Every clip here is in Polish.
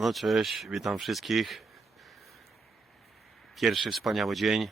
No cześć, witam wszystkich. Pierwszy wspaniały dzień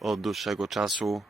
od dłuższego czasu.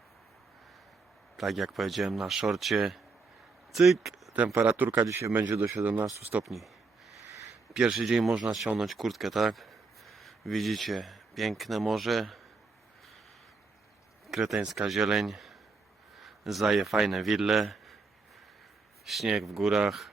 Tak jak powiedziałem na szorcie. Cyk, temperaturka dzisiaj będzie do 17 stopni. Pierwszy dzień można ściągnąć kurtkę, tak? Widzicie, piękne morze. Kreteńska zieleń. Zaje fajne wille. Śnieg w górach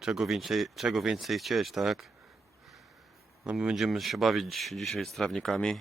czego więcej, czego więcej chcieć, tak? No my będziemy się bawić dzisiaj z trawnikami,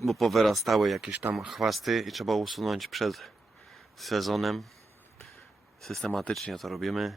bo powyrastały jakieś tam chwasty i trzeba usunąć przed sezonem. Systematycznie to robimy.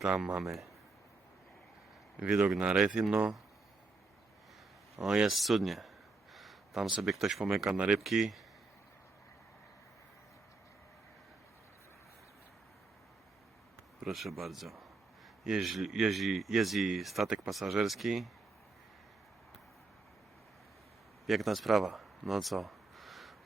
Tam mamy widok na Rethymno. O, jest cudnie. Tam sobie ktoś pomyka na rybki. Proszę bardzo. Jeździ, jeździ, jest i statek pasażerski. Piękna sprawa. No co?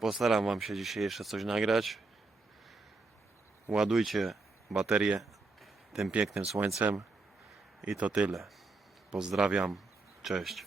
Postaram wam się dzisiaj jeszcze coś nagrać. Ładujcie baterię tym pięknym słońcem. I to tyle. Pozdrawiam. Cześć.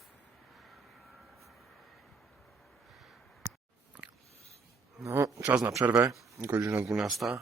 No, czas na przerwę. Godzina 12.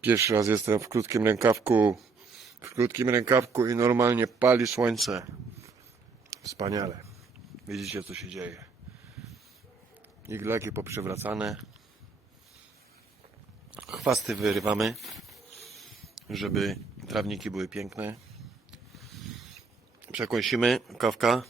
Pierwszy raz jestem w krótkim rękawku. W krótkim rękawku i normalnie pali słońce. Wspaniale. Widzicie co się dzieje. Iglaki poprzewracane. Chwasty wyrywamy, żeby trawniki były piękne. Przekąsimy kawka.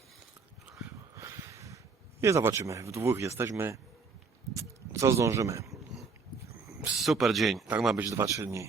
I zobaczymy. W dwóch jesteśmy. Co zdążymy? Super dzień. Tak ma być 2-3 dni.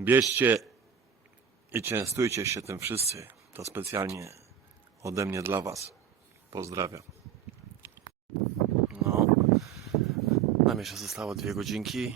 Bierzcie i częstujcie się tym wszyscy. To specjalnie ode mnie dla Was. Pozdrawiam. No. Nam jeszcze zostało dwie godzinki.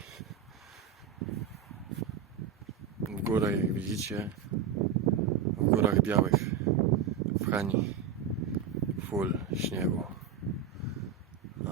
W górę, jak widzicie, w górach białych w Hani full śniegu.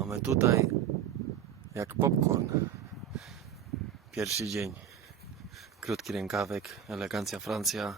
A my tutaj jak popcorn. Pierwszy dzień. Krótki rękawek, elegancja Francja.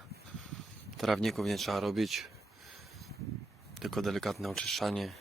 Trawników nie trzeba robić. Tylko delikatne oczyszczanie.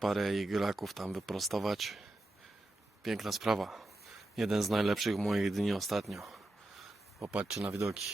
Parę iglaków tam wyprostować. Piękna sprawa. Jeden z najlepszych moich dni ostatnio. Popatrzcie na widoki.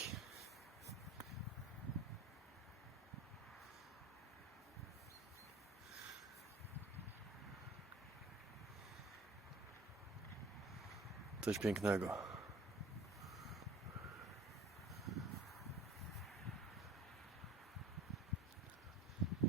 Coś pięknego.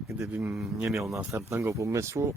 Gdybym nie miał następnego pomysłu,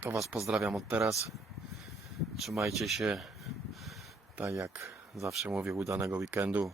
to Was pozdrawiam od teraz. Trzymajcie się. Tak jak zawsze mówię, udanego weekendu.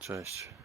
Cześć.